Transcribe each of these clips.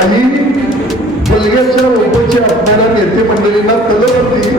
काही मुलग्याच्या ओपनचे असणाऱ्या नेते मंडळींना तलवरती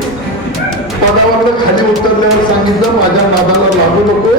पदावर खाली उतरल्यावर सांगितलं माझ्या नादाला लागू नको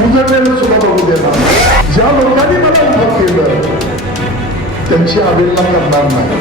उजळलेलं सुद्धा बघू देणार ज्या लोकांनी मला उभा केलं त्यांची अवेलना करणार नाही.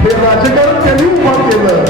हे राजकारण त्यांनी उभा केलं.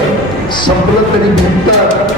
संपलं तरी भिंतात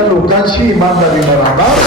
या लोकांशी इमानदारीनं राहणार.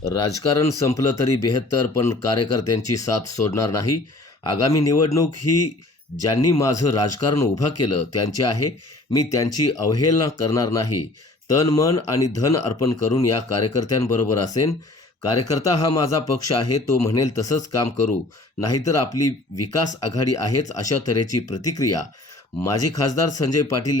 राजकारण संपलं तरी बेहत्तर पण कार्यकर्त्यांची साथ सोडणार नाही. आगामी निवडणूक ही ज्यांनी माझं राजकारण उभं केलं त्यांचे आहे. मी त्यांची अवहेलना करणार नाही. तन मन आणि धन अर्पण करून या कार्यकर्त्यांबरोबर असेन. कार्यकर्ता हा माझा पक्ष आहे तो म्हणेल तसंच काम करू. नाहीतर आपली विकास आघाडी आहेच अशा तऱ्हेची प्रतिक्रिया. माजी खासदार संजय पाटील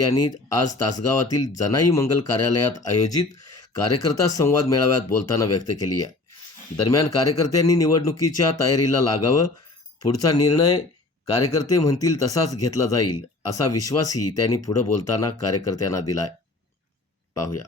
यांनी आज तासगावातील जनाई मंगल कार्यालयात आयोजित कार्यकर्ता संवाद मेळाव्यात बोलताना व्यक्त केली आहे. दरम्यान कार्यकर्त्यांनी निवडणुकीच्या तयारीला लागावं पुढचा निर्णय कार्यकर्ते म्हणतील तसाच घेतला जाईल असा विश्वासही त्यांनी पुढे बोलताना कार्यकर्त्यांना दिलाय. पाहूया.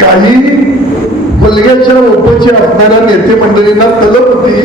काही मुलग्याच्या ओपनचे असणाऱ्या नेते मंडळींना तलप होती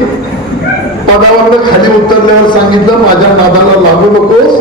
पदावर खाली उतरल्यावर सांगितलं माझ्या नादाला लागू नकोस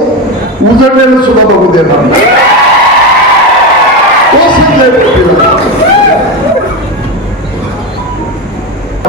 उजळलेलं सुद्धा बघू देणार नाही.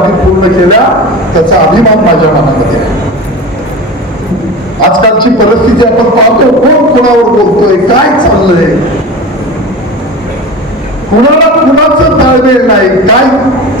तो पूर्ण केल्या त्याचा अभिमान माझ्या मनामध्ये आहे. आजकालची परिस्थिती आपण पाहतो कोण कोणावर बोलतोय काय चाललंय? कुणाला कुणाचं ताळमेळ नाही काय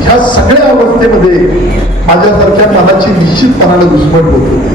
ह्या सगळ्या अवस्थेमध्ये माझ्यासारख्या मनाची निश्चितपणाने घुसमट होत होती.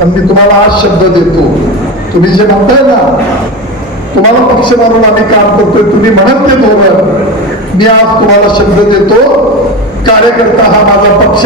पण मी तुम्हाला आज शब्द देतो तुम्ही जे म्हणताय ना तुम्हाला पक्ष मारून आम्ही काम करतोय तुम्ही म्हणत ते धोरण मी आज तुम्हाला शब्द देतो कार्यकर्ता हा माझा पक्ष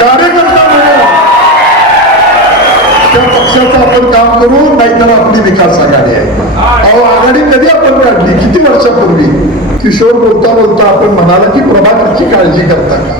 कार्यकर्ता त्या पक्षाचं आपण काम करू नाहीतर आपली विकास आघाडी आहे. अहो आघाडी कधी आपण काढली? किती वर्षापूर्वी? किशोर बोलता बोलता आपण म्हणाला की प्रभाकरची काळजी करता का?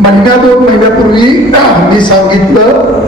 महिन्या दोन महिन्यापूर्वी मी सांगितलं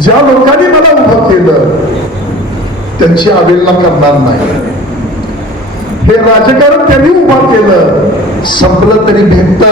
ज्या लोकांनी मला उभं केलं त्यांची अवेलना करणार नाही. हे राजकारण त्यांनी उभं केलं. संपलं तरी भेटत.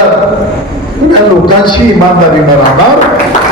त्या लोकांशी इमानदारीनं राहणार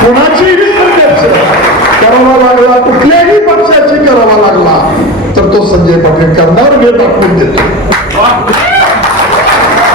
कोणाचीही संघर्ष करावा लागला कुठल्याही पक्षाची करावा लागला तर तो संजय पाटील करणार मी टाकून देतो.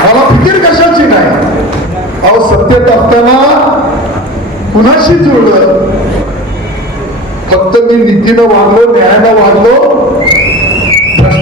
मला फिकीर कशाची नाही. अहो सत्तेत असताना कुणाशी जुळलं? फक्त मी नीतीनं वागलो न्यायानं वागलो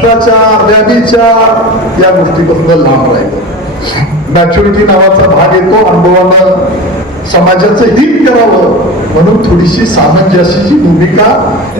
भ्रष्टाचार व्याधीचार या गोष्टीपासून लांब राहिलं. मॅच्युरिटी नावाचा भाग येतो अनुभवानं समाजाचं हित करावं म्हणून थोडीशी सामंजस्याची भूमिका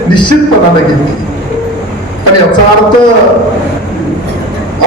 निश्चितपणाने घेतली. पण याचा अर्थ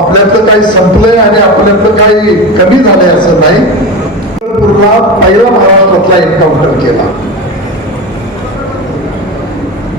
आपल्यातलं काही संपलंय आणि आपल्यातलं काही कमी झालंय असं नाही. पंढरपूरला पहिला महाराष्ट्रातला एन्काउंटर केला.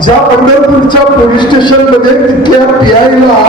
ज्या पंढरपूरच्या पोलीस स्टेशनमध्ये तिथल्या पीआयला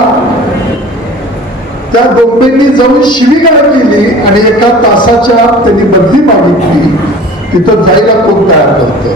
त्या गोंबेंनी जाऊन शिवीगाळ केली आणि एका तासाच्या आत त्यांनी बदली मागितली. तिथं जायला कोण तयार करत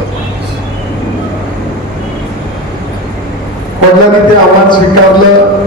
वडिलांनी ते आव्हान स्वीकारलं.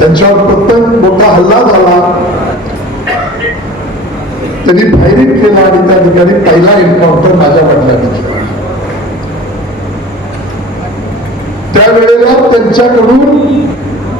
त्यांच्यावर प्रत्येक मोठा हल्ला झाला. त्यांनी फायरिंग केला आणि त्या ठिकाणी पहिला एन्काउंटर माझ्या वडिलांनी केला. त्यावेळेला त्यांच्याकडून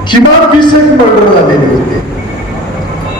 किमान वीस एक मर्डर झालेले होते.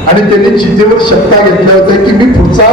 आणि त्यांनी चितेवर शक्का घेतल्या होत्या की मी पुढचा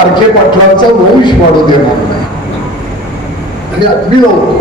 आरके पाटलांचा वंश वाढू देणार नाही. आणि आत्मी नव्हतो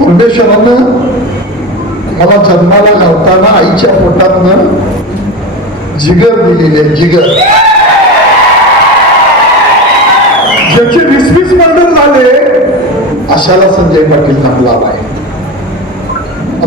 परमेश्वरानं मला जन्माला घालताना आईच्या पोटातनं जिगर दिलेली आहे जिगर. अशाला संजय पाटील चांगला आहे.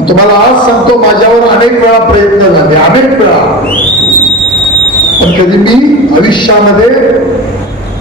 तुम्हाला आज सांगतो माझ्यावर अनेक वेळा प्रयत्न झाले अनेक वेळा. पण कधी मी आयुष्यामध्ये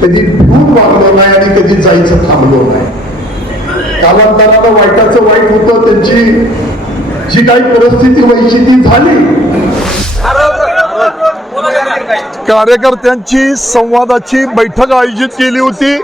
कधी भिवून वागलो नाही आणि कधी जायचं थांबलो नाही. कालांतरानं वाईटाचं वाईट होतं त्यांची जी काही परिस्थिती व्हायची ती झाली. कार्यकर्त्यांची संवादाची बैठक आयोजित केली होती.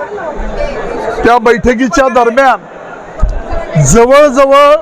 त्या बैठकीच्या दरम्यान जवळजवळ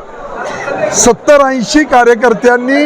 सत्तर ऐंशी कार्यकर्त्यांनी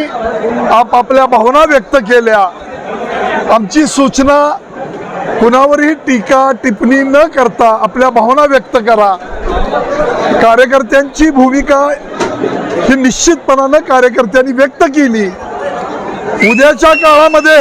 आपापल्या भावना व्यक्त केल्या. आमची सूचना कुणावरही टीका टिप्पणी न करता आपल्या भावना व्यक्त करा. कार्यकर्त्यांची भूमिका ही निश्चितपणानं कार्यकर्त्यांनी व्यक्त केली. उद्याच्या काळामध्ये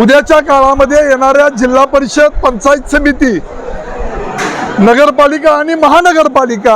उद्याच्या काळामध्ये येणाऱ्या जिल्हा परिषद पंचायत समिती नगरपालिका आणि महानगरपालिका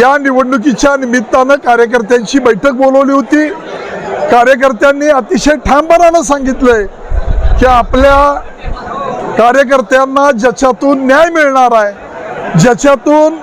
या निवडणुकीच्या निमित्तानं कार्यकर्त्यांची बैठक बोलवली होती. कार्यकर्त्यांनी अतिशय ठामपणानं सांगितलंय की आपल्या कार्यकर्त्यांना ज्याच्यातून न्याय मिळणार आहे ज्याच्यातून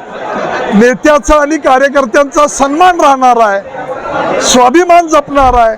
नेत्याचा आणि कार्यकर्त्यांचा सन्मान राहणार आहे स्वाभिमान जपणार आहे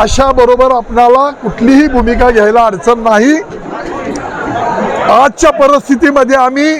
अशा बरोबर आपणाला कुठलीही भूमिका घ्यायला अडचण नाही. आजच्या परिस्थितीमध्ये आम्ही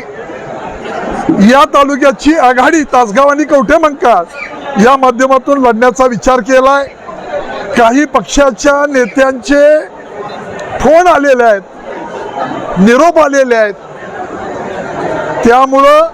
या तालुक्याची आघाडी तासगाव आणि कवठे मंकाळ या माध्यमातून लढण्याचा विचार केलाय. काही पक्षाच्या नेत्यांचे फोन आलेले आहेत निरोप आलेले आहेत. त्यामुळं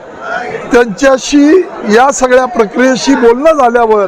त्यांच्याशी या सगळ्या प्रक्रियेशी बोलणं झाल्यावर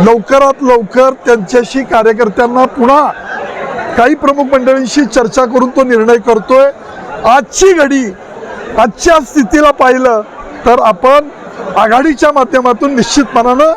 लवकरात लवकर त्यांच्याशी कार्यकर्त्यांना पुन्हा काही प्रमुख मंडळींशी चर्चा करून तो निर्णय करतोय. आजची घडी आजच्या स्थितीला पाहिलं तर आपण आघाडीच्या माध्यमातून निश्चितपणानं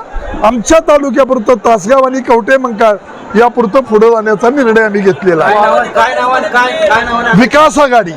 आमच्या तालुक्यापुरतं तासगाव आणि कवटे मंकाळ यापुरतं पुढे जाण्याचा निर्णय आम्ही घेतलेला आहे. विकास आघाडी.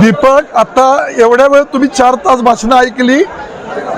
दीपक आता एवढ्या वेळ तुम्ही चार तास भाषणं ऐकली.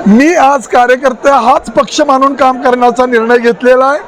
मी आज कार्यकर्ते हाच पक्ष मानून काम करण्याचा निर्णय घेतलेला आहे.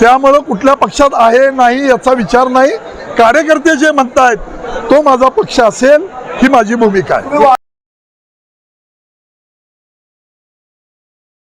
त्यामुळं कुठल्या पक्षात आहे नाही याचा विचार नाही. कार्यकर्ते जे म्हणतायत तो माझा पक्ष असेल ही माझी भूमिका आहे.